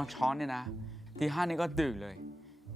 อนช้าเนี่ยนะที่ห้านี่ก็ตื่นเลย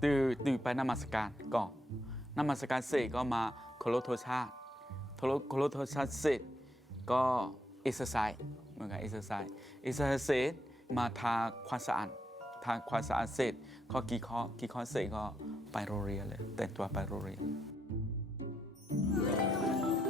ตื่นตื่นไปนมัสการก่อนนมัสการเสร็จก็มาเคารพธงชาติเคารพเครพธงชาติเสร็จก็เอ็กซ์ไซส์เหมือนกับเอ็กซ์ไซส์เอ็กซ์ไซส์เสร็จมาทาความสะอาดทาความสะอาดเสร็จก็กี่ข้อกี่ข้อเสร็จก็ไปโรงเรียนเลยแต่งตัวไปโรงเรียน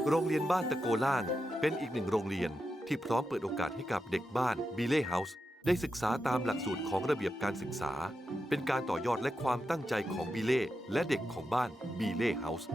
โรงเรียนบ้านตะโกล่าง เป็นอีกหนึ่งโรงเรียนที่พร้อมเปิดโอกาสให้กับเด็กบ้านบีเล่เฮาส์ ได้ศึกษาตามหลักสูตรของระเบียบการศึกษา เป็นการต่อยอดและความตั้งใจของบีเล่และเด็กของบ้านบีเล่เฮาส์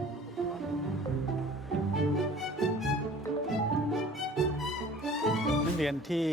นักเรียนที่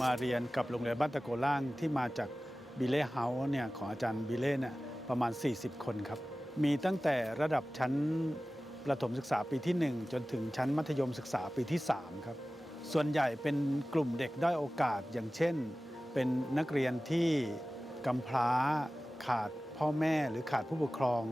มาเรียนกับโรงเรียนบ้านตะโกล่างที่มาจากบิเล่เฮาส์เนี่ยของอาจารย์บิเล่เนี่ยประมาณ 40 คนครับ มีตั้งแต่ระดับชั้นประถมศึกษาปีที่ 1 จนถึงชั้นมัธยมศึกษาปีที่ 3 ครับ ส่วนใหญ่เป็นกลุ่มเด็กด้อยโอกาสอย่างเช่น เป็นนักเรียนที่กำพร้าขาดพ่อแม่หรือขาดผู้ปกครอง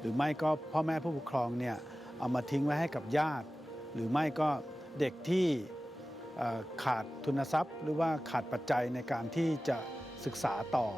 หรือไม่ก็พ่อแม่ผู้ปกครองเนี่ยเอามาทิ้งไว้ให้กับญาติ หรือไม่ก็เด็กที่ขาดทุนทรัพย์ หรือว่าขาดปัจจัยในการที่จะศึกษาต่อ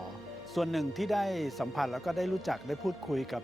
ส่วนหนึ่งที่ได้สัมผัสแล้วก็ได้รู้จักได้พูดคุยกับ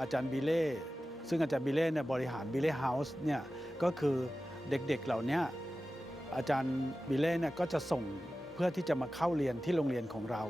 อาจารย์บิเล่ซึ่งอาจารย์บิเล่เนี่ยบริหารบิเล่เฮาส์เนี่ยก็คือเด็กๆเหล่านี้อาจารย์บิเล่เนี่ยก็จะส่ง เพื่อที่จะมาเข้าเรียนที่โรงเรียนของเรา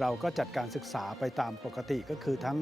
เราก็จัดการศึกษาไปตามปกติก็คือทั้ง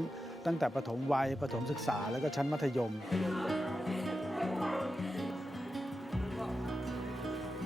ตั้งแต่ประถมวัยประถมศึกษาแล้วก็ชั้นมัธยม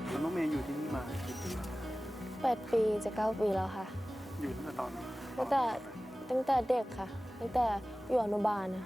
แล้วน้องเมย์อยู่ที่นี่มากี่ปีแล้วแปดปีจะเก้าปีแล้วค่ะ อยู่ตั้งแต่ตอนตั้งแต่ตั้งแต่เด็กค่ะ ตั้งแต่อยู่อนุบาลนะ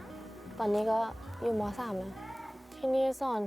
ตอนนี้ก็อยู่มสามแล้วที่นี่สอน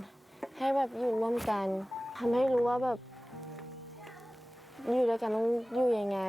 ให้แบบอยู่ร่วมกันทำให้รู้ว่าแบบ อยู่ด้วยกันต้องอยู่ยังไง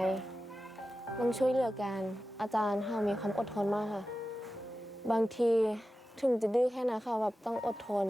ต้องช่วยเหลือกัน อาจารย์เขามีความอดทนมากค่ะ บางทีถึงจะดื้อแค่ไหนเขาแบบต้องอดทน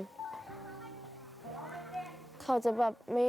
เขาจะแบบไม่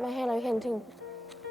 ไม่ให้เราเห็นถึง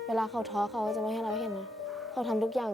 เวลาเขาท้อเขาจะไม่ให้เราเห็นนะเขาทำทุกอย่าง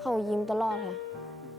เขายิ้มตลอดค่ะ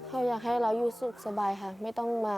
เขาอยากให้เราอยู่สุขสบายค่ะ ไม่ต้องมา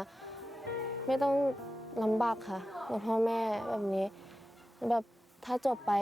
ไม่ต้องลำบากค่ะเหมือนพ่อแม่แบบนี้ แบบถ้าจบไป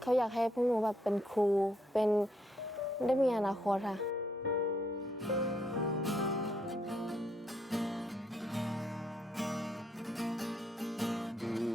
เขาอยากให้พวกหนูแบบเป็นครู เป็นได้มีอนาคตค่ะ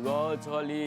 어철이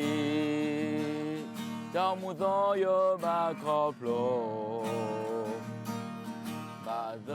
무서여 마커플로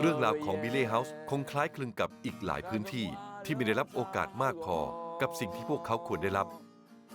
เรื่องราวของบิลเล่เฮาส์คงคล้ายคลึงกับอีกหลายพื้นที่ที่ไม่ได้รับโอกาสมากพอกับสิ่งที่พวกเขาควรได้รับ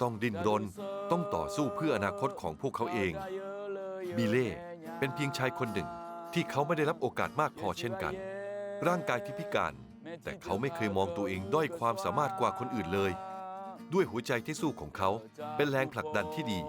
ต้องดิ้นรน ต้องต่อสู้เพื่ออนาคตของพวกเขาเองบิเล่เป็นเพียงชายคนหนึ่งที่เขาไม่ได้รับโอกาสมากพอเช่นกัน ร่างกายที่พิการ แต่เขาไม่เคยมองตัวเองด้อยความสามารถกว่าคนอื่นเลย ด้วยหัวใจที่สู้ของเขาเป็นแรงผลักดันที่ดี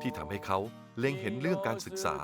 ที่ทำให้เขาเล็งเห็นเรื่องการศึกษา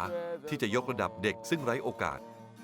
ที่จะยกระดับเด็กซึ่งไร้โอกาส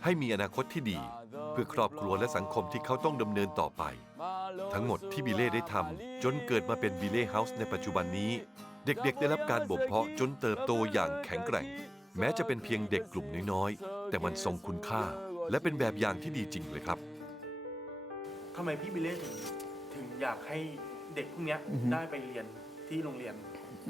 ให้มีอนาคตที่ดี เพื่อครอบครัวและสังคมที่เขาต้องดำเนินต่อไป ทั้งหมดที่บิเล่ได้ทำจนเกิดมาเป็นบิเล่เฮาส์ในปัจจุบันนี้ เด็กๆ ได้รับการบ่มเพาะจนเติบโตอย่างแข็งแกร่ง แม้จะเป็นเพียงเด็กกลุ่มน้อยๆ แต่มันทรงคุณค่า และเป็นแบบอย่างที่ดีจริงเลยครับ ทำไมพี่บิเล่ถึงถึงอยากให้เด็กพวกเนี้ยอือฮึได้ไปเรียนที่โรงเรียน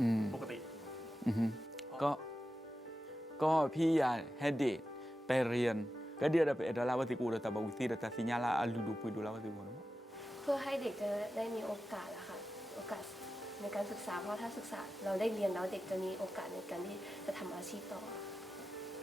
อืมปกติ อือฮึก็ก็พี่อยากให้เด็กไปเรียนก็เดียวเราไปเอดลาวติกูเราแต่บางทีเราแต่สิญญาลาอาลูดูปุยดูลาวติกูนะ เพื่อให้เด็กจะได้มีโอกาสอะค่ะโอกาสในการศึกษาเพราะถ้าศึกษาเราได้เรียนแล้วเด็กจะมีโอกาสในการที่จะทำอาชีพต่อ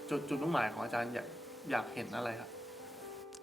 จุดจุดมุ่งหมายของอาจารย์อยากอยากเห็นอะไรครับ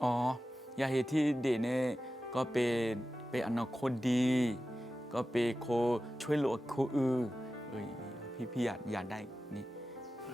อ๋อ อยากเห็นที่เด็กเนี่ยก็เป็นเป็นอนาคตดี ก็เป็นคนช่วยเหลือคนอื่นเอ้ยพี่พี่อยากอยากได้นี่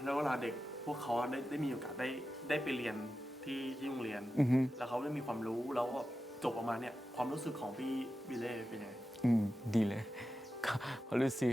แล้วเวลาเด็กพวกเขาได้ได้มีโอกาสได้ได้ไปเรียนที่ที่โรงเรียน อือฮึ แล้วเขาได้มีความรู้แล้วแบบ จบออกมาเนี่ยความรู้สึกของพี่บิเล่เป็นยังไงอืมดีเลยก็เขารู้สึก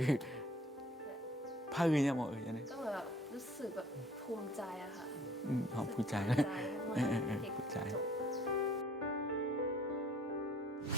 ภาคอื่นยังมองเอ่ยเนี่ยก็เหมือนแบบรู้สึกแบบภูมิใจอะค่ะอืมเขาพูดใจภูเลยมิใจเมื่เออเออเอออเด็กภูมิใจจบ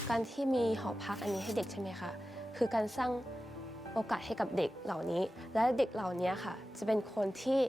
การที่มีหอพักอันนี้ให้เด็กใช่ไหมคะ คือการสร้างโอกาสให้กับเด็กเหล่านี้ และเด็กเหล่านี้ค่ะ จะเป็นคนที่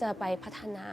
จะไปพัฒนา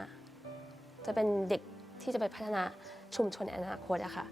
จะเป็นเด็กที่จะไปพัฒนาชุมชนในอนาคตอะค่ะ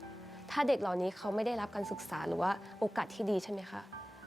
ถ้าเด็กเหล่านี้เขาไม่ได้รับการศึกษาหรือว่าโอกาสที่ดีใช่ไหมคะ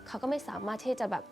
เขาก็ไม่สามารถที่จะแบบ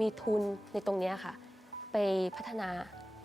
มีทุนในตรงนี้ค่ะ ไปพัฒนา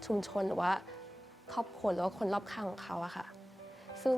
ชุมชนหรือว่าครอบครัวหรือว่าคนรอบข้างของเขาอะค่ะ ซึ่ง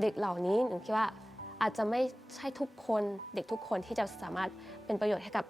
เด็กเหล่านี้หนูคิดว่าอาจจะไม่ใช่ทุกคนเด็กทุกคนที่จะสามารถเป็นประโยชน์ให้กับ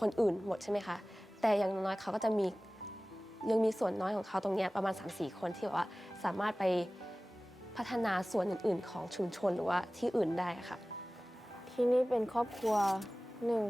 คนอื่นหมดใช่ไหมคะแต่อย่างน้อยเขาก็จะมียังมีส่วนน้อยของเขาตรงนี้ประมาณ 3-4 คนที่แบบว่าสามารถไป พัฒนาส่วนอื่น ๆ ของชุมชนหรือว่าที่อื่นได้ค่ะ ที่นี่เป็นครอบครัวหนึ่ง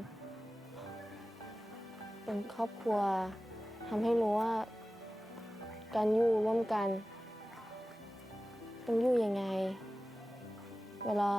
เป็นครอบครัวทำให้รู้ว่า การอยู่ร่วมกันต้องอยู่ยังไง เวลา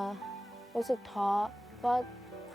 รู้สึกท้อก็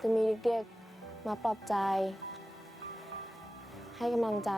จะมีเด็กๆมาปลอบใจ ให้กำลังใจ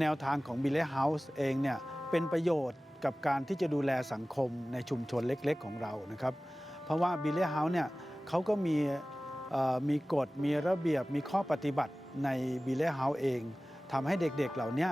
แนวทางของ b i l l e House เองเนี่ยเป็นประโยชน์ กับการที่จะดูแลสังคมในชุมชนเล็ก ๆ ของเรานะครับ เพราะว่า b i l l e House เนี่ยเขาก็มีมีกฎมีระเบียบมีข้อปฏิบัติใน b i l l e House เองทำให้เด็กๆเหล่านี้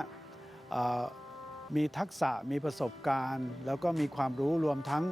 มีทักษะมีประสบการณ์ แล้วก็มีความรู้รวมทั้ง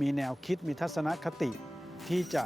มีแนวคิดมีทัศนคติที่จะ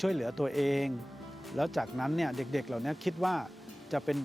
ช่วยเหลือตัวเอง แล้วจากนั้นเนี่ยเด็กๆ เหล่านี้คิดว่าจะเป็น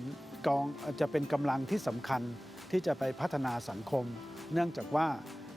กองจะเป็นกำลังที่สำคัญ ที่จะไปพัฒนาสังคม เนื่องจากว่า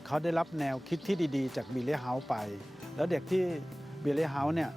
เขาได้รับแนวคิดที่ดีๆ จากบิลเล่เฮาส์ไป แล้วเด็กที่บิลเล่เฮาส์เนี่ย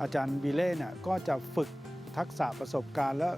อาจารย์บิลเล่เนี่ยก็จะฝึกทักษะประสบการณ์และ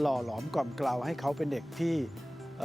หล่อหลอมกล่อมกล่าวให้เขาเป็นเด็กที่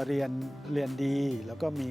เรียนเรียนดี แล้วก็มี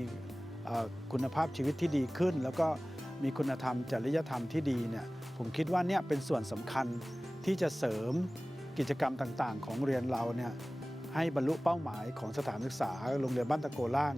คุณภาพชีวิตที่ดีขึ้น แล้วก็มีคุณธรรมจริยธรรมที่ดีเนี่ยผมคิดว่าเนี่ยเป็นส่วนสำคัญที่จะเสริมกิจกรรมต่างๆ ของเรียนเราเนี่ย ให้บรรลุเป้าหมายของสถานศึกษาโรงเรียนบ้านตะโกล่าง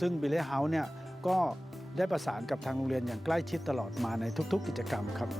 ซึ่งบิลเล่เฮาส์เนี่ยก็ได้ประสานกับทางโรงเรียนอย่างใกล้ชิดตลอดมาในทุก ๆ กิจกรรมครับ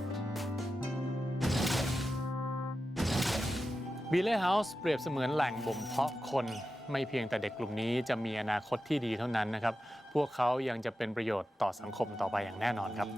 บิลเล่เฮาส์เปรียบเสมือนแหล่งบ่มเพาะคนไม่เพียงแต่เด็กกลุ่มนี้จะมีอนาคตที่ดีเท่านั้นนะครับ พวกเขายังจะเป็นประโยชน์ต่อสังคมต่อไปอย่างแน่นอนครับ